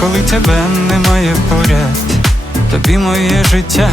коли тебе немає поряд, тобі моє життя,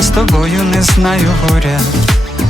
з тобою не знаю горя,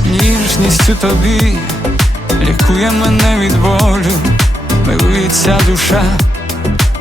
ніжністю тобі лікує мене від болю, милується душа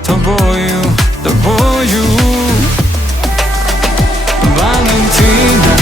тобою, тобою, Валентина,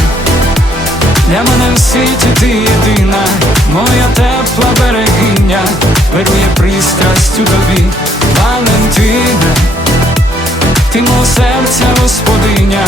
для мене в світі ти єдина, моя тепла берегиня, вирує пристрастю тобі, ти мого серця господиня,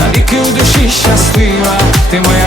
навіки у душі щаслива, ти моя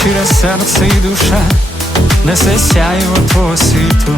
щире серце і душа, несе сяйво твого світу,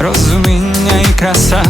розуміння і краса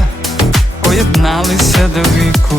поєдналися до віку,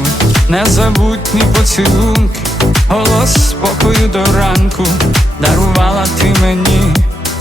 незабутні поцілунки, голос спокою до ранку, дарувала ти мені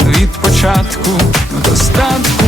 від початку в достатку.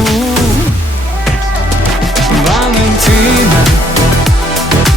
Валентина,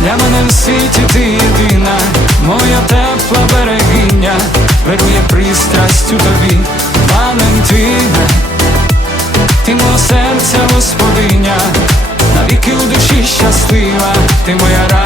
для мене в світі ти єдина, моя тепла берегиня, вирує пристрастю тобі, Валентина, ти мого серця господиня, навіки у душі щаслива, ти моя радість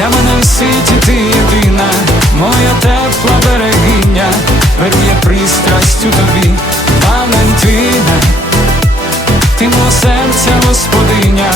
для мене в світі ти єдина, моя тепла берегиня, вирує у тобі, Валентина, ти мого серця господиня,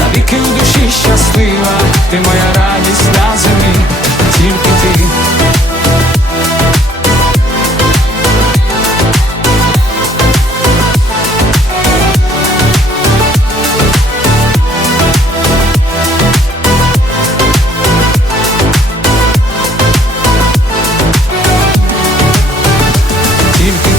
навіки в душі щаслива, ти моя радість на землі.